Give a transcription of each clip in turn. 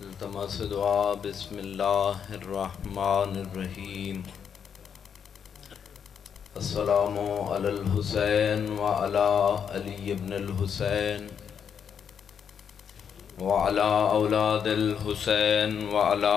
तमस दुआ बिस्मिल्लाहिर्रहमानिर्रहीम अस्सलामु अलल हुसैन व अला अली इब्न अल हुसैन व अला औलादिल हुसैन व अला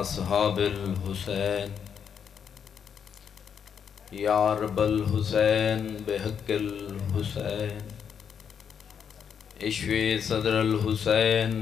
असहाबिल हुसैन या रब्बल हुसैन बेहक्किल हुसैन इश्व सदर हुसैन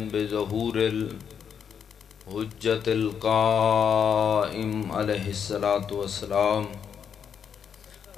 बेजहूरिल हजतलकाम अलैहिस्सलाम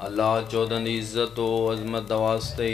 अल्लाह चौदह इज़्ज़त व अज़मत वास्ते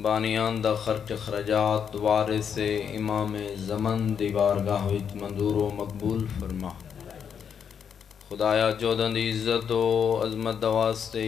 बानियान दा खर्च खरजात वारे से इमाम जमन दी बारगाह मंजूर व मकबूल फरमा। खुदाया चौदह दी इज़्ज़त व अज़मत वास्ते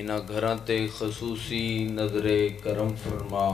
इन्हां घरां ते खसूसी नज़रे करम फरमा।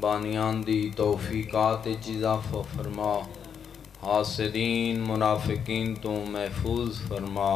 बानियान दी तौफीकात इजाफा फरमा। हासदीन, मुनाफिकीन तो महफूज फरमा।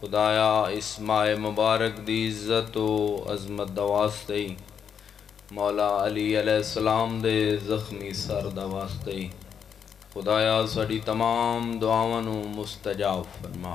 खुदाया, इस माह मुबारक दी इज़्ज़त व अज़मत दवास्ते मौला अली सलाम दे ज़ख्मी सर दवास्ते खुदाया साड़ी तमाम दुआवां मुस्तजाब फरमा।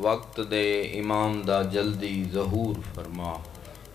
वक्त दे इमाम दा जल्दी ज़हूर फरमा।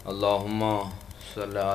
अल्लाहुम्मा सल्ला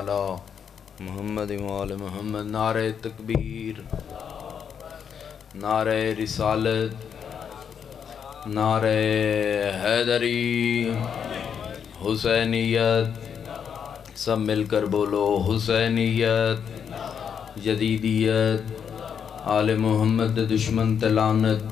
मोहम्मद वाल मोहम्मद, नारे तकबीर, नारे रिसालत, नारे हैदरी, हुसैनीयत, सब मिलकर बोलो हुसैनीयत जदीदियत आल मोहम्मद दुश्मन तलानत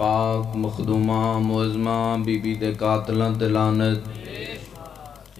पाक मखदूमा मुजमा बीबी दे कातलों तलानत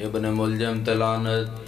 इबन मुलजम तलानत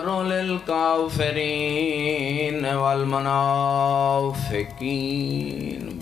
वन्नारु लिल काफिरीन, वल मुनाफिकीन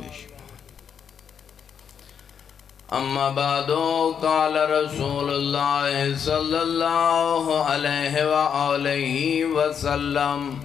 अम्मा बादो काल रसूलुल्लाह सल्लल्लाहु अलैहि वसल्लम।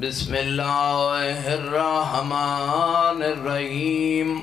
बिस्मिल्लाहिर्रहमानिर्रहीम।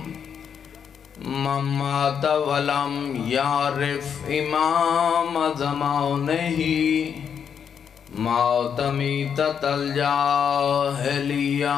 मम्मात वलम यारिफ इमाम जमानही मौतमी तल जाहलिया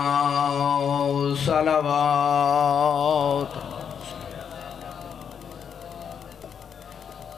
सलवात।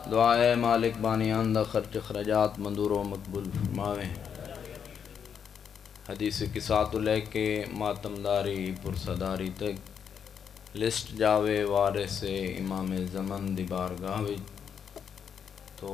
दुआए मालिक बानियान दा खर्च खराजात मंदूर व मकबूल फरमावे। हदीस के किसात लेके मातमदारी पुरसदारी तक लिस्ट जावे वारे से इमाम ज़मन दी बारगाह तो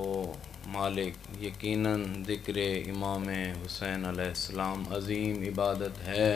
मालिक, यकीनन ज़िक्र इमाम हुसैन अलैहिस्सलाम अज़ीम इबादत है।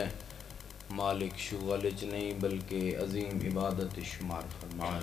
मालिक शुगल नहीं, बल्कि अज़ीम इबादत शुमार फरमाए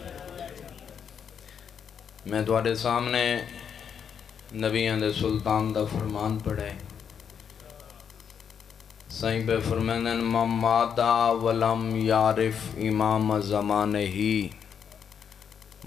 मैं थोड़े सामने नबिया के सुल्तान का फरमान पढ़े सही पे फरमान माता वलम यारिफ इमाम जमान ही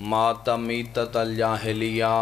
माता मीत तल जाहलिया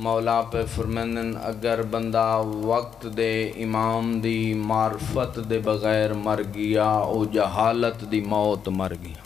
मौला पे फरमान अगर बंदा वक्त दे इमाम दी मार्फत दे बगैर मर गया वो जहालत दी मौत मर गया।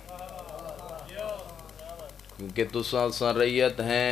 क्योंकि तुसा रैयत हैं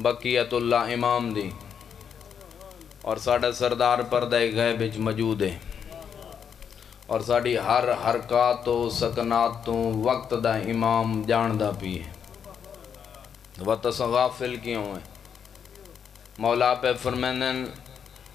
बकीयतुल्ला इमाम दी, और साढ़ा सरदार पर्दा गैब विच मौजूद है। और साड़ी हर हरकत तो सकनात तो वक्त दा इमाम जानदा पी है। वत गाफिल क्यों है? ਮੌਲਾ ਪੈ ਫਰਮਾਨਨ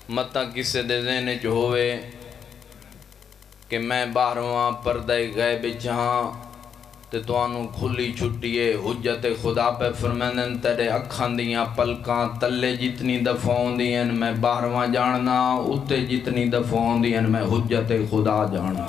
ਮਤਾਂ ਕਿਸੇ ਦੇ ਜ਼ਿਹਨ ਚ ਹੋਵੇ ਕਿ ਮੈਂ ਬਾਹਰਵਾਂ ਪਰਦੇ ਗਾਇਬ ਜਹਾਂ ਤੇ ਤੁਹਾਨੂੰ ਖੁੱਲੀ ਛੁੱਟੀਏ। ਹੁਜਤ ਖੁਦਾ ਪੈ ਫਰਮਾਨਨ ਤੇਰੇ ਅੱਖਾਂ ਦੀਆਂ ਪਲਕਾਂ ਤੱਲੇ ਜਿਤਨੀ ਦਫਾ ਹੁੰਦੀਆਂ ਮੈਂ ਬਾਹਰਵਾਂ ਜਾਣਨਾ ਉੱਤੇ ਜਿਤਨੀ ਦਫਾ ਹੁੰਦੀਆਂ ਮੈਂ ਹੁਜਤ ਖੁਦਾ ਜਾਣਨਾ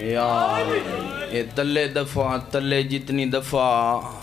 ये तले दफ़ा तले जितनी दफ़ा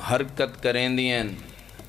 हरकत करें करेंदी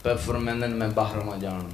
परफॉर्मेंस में बाहर में जान।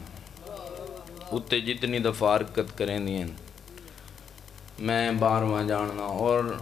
उत्ते जितनी दफ़ा हरकत करें करेंदी मैं बारहवा जानना और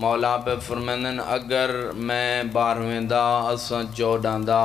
मौला पे फरमंदन अगर मैं बारहवें दा अस चौदह दा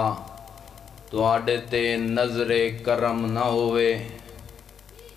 थोड़े ते नजरे करम ना होवे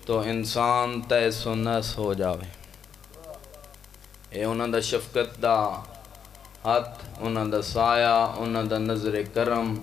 तो इंसान तय सुनस हो जावे। ਇਹ ਉਹਨਾਂ ਦਾ ਸ਼ਫਕਤ ਦਾ ਹੱਥ ਉਹਨਾਂ ਦਾ ਸਾਇਆ ਉਹਨਾਂ ਦਾ ਨਜ਼ਰੇ ਕਰਮ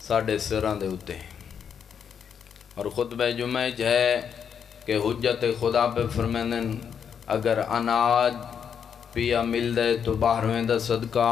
ਸਾਡੇ ਸਿਰਾਂ ਦੇ ਉੱਤੇ ਔਰ ਖੁਤਬੇ ਜੁਮੇ 'ਚ ਹੈ कि हजत खुदा पे फरमानन अगर अनाज पिया मिल दे तो बारहवें का सदका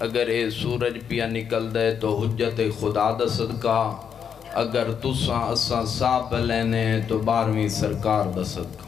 अगर ये सूरज पिया निकल दे तो हजत खुदा का सदका अगर तुसा असा साप लेने तो बारहवीं सरकार का सदका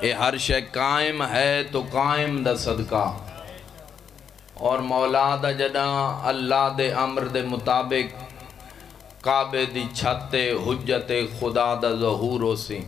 ये हर शय कायम है तो कायम द सदका। और मौला दा जदा, अल्लाह दे अमर दे मुताबिक, काबे दी छते, हुज्जत खुदा दा जहूर होसी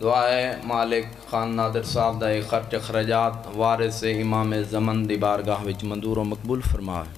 दुआ है मालिक खान नादर साहब दा खर्च अखराजात वारिस इमाम जमन दी बारगाह मंजूर मकबूल फरमावे।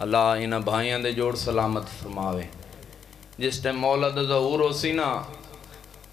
अल्लाह इन भाइयों दे जोड़ सलामत फरमावे। जिस टाइम मौला दा जहूर होसी ना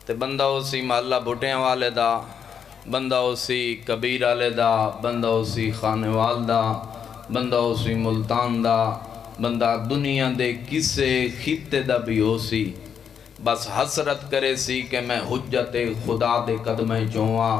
ते बंदा उसी महला बुटियाँ वाले दा, बंदा उसी कबीर वाले दा, बंदा उसी खानेवाल दा, बंदा उसी मुल्तान दा, बंदा दुनिया दे किसे खिते दा भी हो सी। बस हसरत करे सी कि मैं हुज्जत खुदा दे कदम चोवा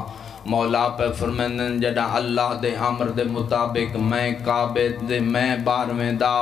मौला पे फरमानन जड़ा अल्लाह दे अमर दे मुताबिक मैं काबे दे मैं बारहवें दा,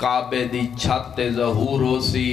काबे दी छत जहूर हो सी,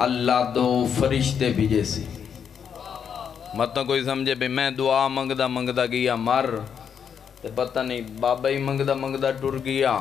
अल्लाह दो फरिश्ते भेजे सी। मत कोई समझे भी, मैं दुआ मंगदा मंगदा गया मर। ते पता नहीं, बाबा ही मंगदा मंगदा टुर गया।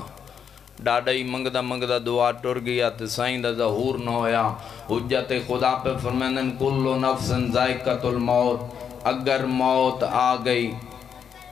डाडा ही मंगदा मंगदा दुआ टुर गया तो साईं दा जहूर न होया। हुज्जत खुदा पे फरमानन, कुल्लो नफ्सन जायकतुल मौत। अगर मौत आ गई,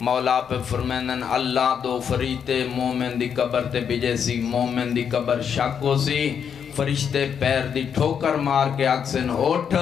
मौला पे फरमानन, अल्लाह दो फरीते, मोमिन दी कब्र ते बिजे सी, मोमिन दी कब्र शक हो सी फरिश्ते पैर दी ठोकर मार के आखसन उठ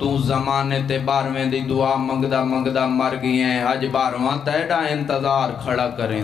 तू जमाने ते बारहवें दी दुआ मंगदा मंगदा मर गई है अज बारहवा तैडा इंतज़ार खड़ा करें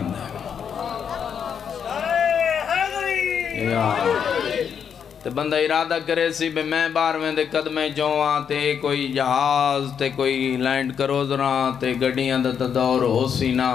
ते बंदा इरादा करे सी भी मैं बारहवें दे कदमे जावा ते कोई जहाज़, ते कोई लैंड करोजरा ते गड्डियाँ दा दौर हो सी ना।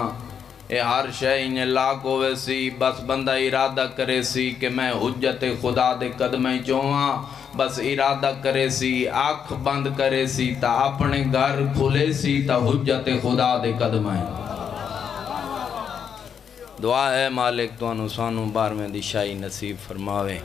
ये हर शह इन लाक होवे सी, बस बंदा इरादा करे सी कि मैं हुज्जत खुदा दे कदम चोवा बस इरादा करे सी, आँख बंद करे सी, ता अपने घर खुले सी, ता हुज्जत खुदा दे कदम। दुआ है, मालिक तो सानू बारहवें दिशाई नसीब फरमावे।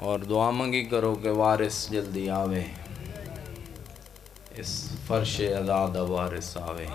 और दुआ मंगी करो कि वारिस जल्दी आवे। इस फर्श आज़ाद वारिस आवे।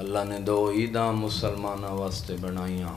अल्लाह ने दो ईदा मुसलमान वास्ते बनाइया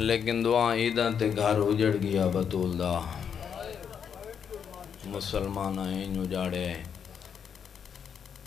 लेकिन दुआ ईदा ते घर उजड़ गया बतूल दा। मुसलमान इन उजाड़े।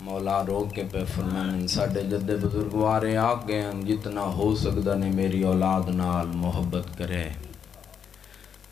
मौला रोक के पे फरमान साढ़े बुज़ुर्ग वारे आ गए जितना हो सकता ने मेरी औलाद नाल मोहब्बत करे।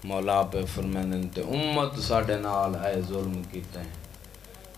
मौला पे फरमान ते उम्मत साढ़े नाल है, जुल्म किते हैं।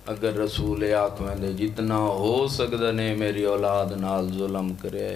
अगर रसूल आखवेंदे जितना हो सकता ने मेरी औलाद नाल जुल्म करे।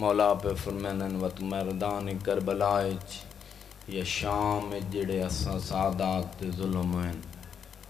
मौला पे फरमान वत मरदान करबलाए या शाम जेड़े असा सादात जुल्म हैं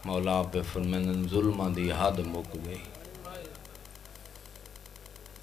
मौला पे फरमान जुल्म की हद मुक गई।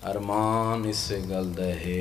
अरमान इससे गल दे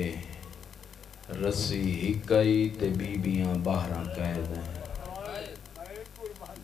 रसी हिकई ते बीबियाँ बाहर कैद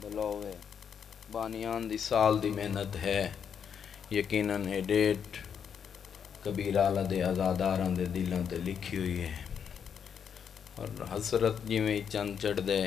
बलोवे बानियान दी साल दी मेहनत है। यकीनन ये डेट कबीर आला दे आज़ादारां दे दिलों ते लिखी हुई है। और हसरत जिमें चंद चढ़दे,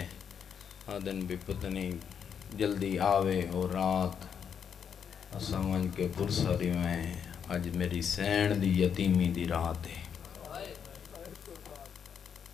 आदन भी पता नहीं जल्दी आवे और रात वञ के पुरसारी में अज मेरी सैन दी यतीमी दी रात है।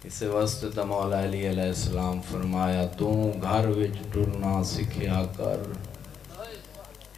वास्ते तो मौला अली अलैहिस्सलाम फरमाया, तू घर विच टुरना सिखिया कर।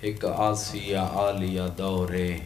एक आसिया आलिया दौरे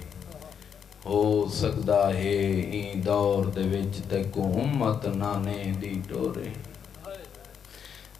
हो सकदा है, ई दौर दे विच ते को उम्मत नाने दी टोरे।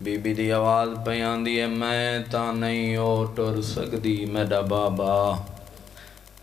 बीबी दी आवाज़ पे आंदी है, मैं ता नहीं, ओ टुर सकदी मेरा बाबा।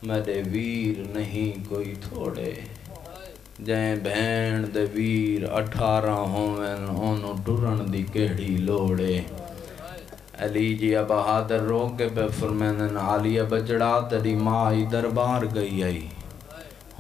मेरे वीर नहीं कोई थोड़े। जै भैन दे वीर अठारह होवन ओनू टुरन दी केड़ी लोड़े। अली जी बहादुर रो के पे फरमानन, आलिया बजड़ा तेरी माँ ही दरबार गई आई।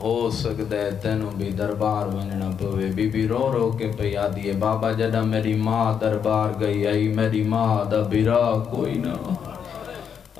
हो सकता है तेन भी दरबार वञना पवे। बीबी रो रो के पे आदि है बाबा जॾा मेरी माँ दरबार गई आई, मेरी माँ दा बिरा कोई ना।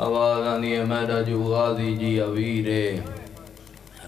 आवाज़ आंदी है मेरा जो गाजी जी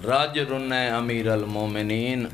अवीरे रज रुन्ने अमीर अल मोमिनीन।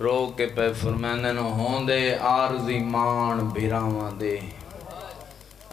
रो के पे फरमानन होंदे, आरजी मान बिरावां दे।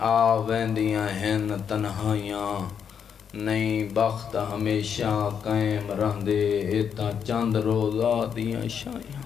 आ वेंदियाँ हन तन्हाइयाँ, नहीं बख्त हमेशा कायम रहंदे। इता चंद रोज़ा दियाँ शाइयाँ।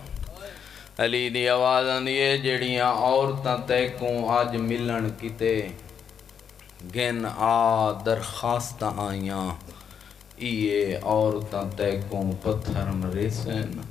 अली दी आवाज़ आंदी है जेड़ियाँ औरतां तैकूं अज मिलन किते। गिन आ दरखास्त आइयाँ। इए औरतां तैकूं पत्थर मरेसन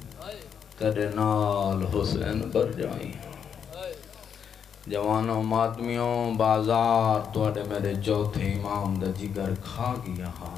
तेरे नाल हुसैन बर जाइयाँ जवानों मातमियों बाज़ार थोड़े मेरे चौथे इमाम दा जिगर खा गया हा।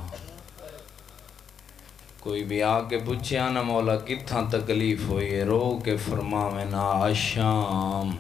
कोई भी आके पूछया ना, मौला किथा तकलीफ़ है रो के फरमावे ना आशाम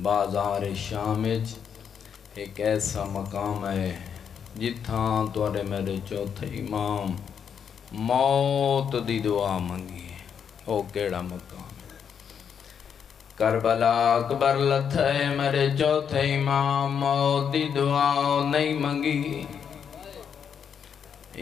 बाज़ार शाम एक ऐसा मकाम है जिथा थोड़े मेरे चौथे इमाम मौत दी दुआ मंगी ओ केड़ा मकाम करबला अकबर लथे मेरे चौथे इमाम मौत दी दुआ नहीं मंगी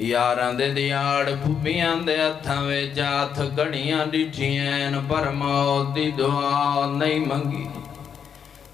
यारां दे दियाड़ फुबियाँ दे हत्थां विच हत्थ घड़ियाँ डिठियाँ पर मौत दी दुआ नहीं मंगी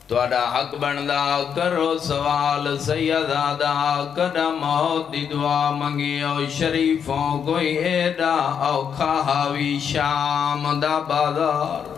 ਤੁਹਾਡਾ ਹੱਕ ਬਣਦਾ ਕਰੋ ਸਵਾਲ ਸੈਯਦਾਦਾ ਕਦਾ ਮੌਤ ਦੀ ਦੁਆ ਮੰਗਿਓ ਸ਼ਰੀਫੋਂ ਕੋਈ ਐਡਾ ਔਖਾ ਹਾਵੀ ਸ਼ਾਮ ਦਾ ਬਾਜ਼ਾਰ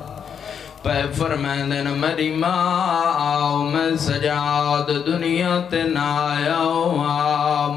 पै फरमैंदे न मेरी माँ आओ मैं सजाद दुनिया ते ना आया हुआ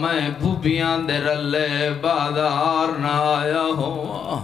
मैं भूबियां दे रले बाजार ना आया हुआ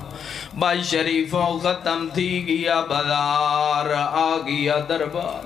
भाई शरीफों खत्म थी गया बाजार आ गया दरबार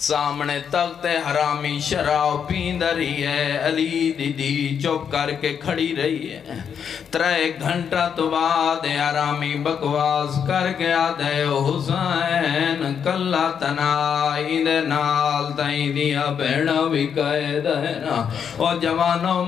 सामने तख्त हरामी शराब पींद रही है। अली दीदी चुप करके खड़ी रही है। त्रै घंटा तो बाद हरामी बकवास करके आदे हुसैन कल्ला तना इंदे तई दिया भेड़ा भी कैद है ना। और जवानों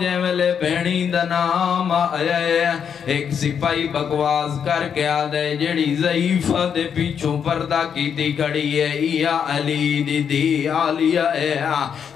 जे वेले भेणी दा नाम आया एक सिपाही बकवास करके आदे जेड़ी ज़ईफा दे पीछों पर्दा कीती खड़ी है। या अली दीदी आलिया है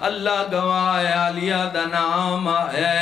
अल्लाह गवाह आलिया दा नाम है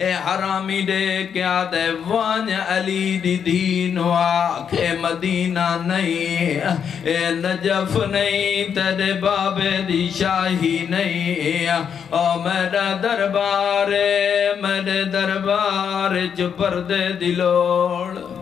ए हरामी दे क्या दे वन अली दीदी नो मदीना नहीं ए नजफ नहीं तेरे बाबे दी शाही नहीं ओ मेरा दरबार, मेरे दरबार च पर्दे दिलोड़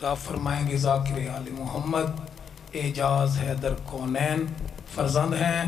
तो आप फरमाएँगे ज़ाकिर आल मोहम्मद एजाज हैदर कौनैन फर्जंद हैं।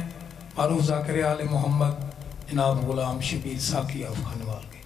मारूफ ज़ाकिर आल मोहम्मद जनाब गुलाम शबीर साकी अफगानवाल के।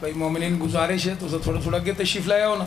भाई मोमिन गुजारिश है तुम थोड़ा थोड़ा अगे तशरीफ़ लाया हो ना?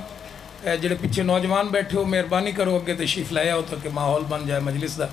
जेडे पिछे नौजवान बैठे हो मेहरबानी करो अगे तशरीफ़ लाया हो ताकि माहौल बन जाए मजलिस का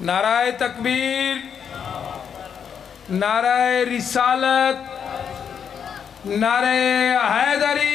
नाराय तकबीर नाराय रिसालत नारे हैदरी।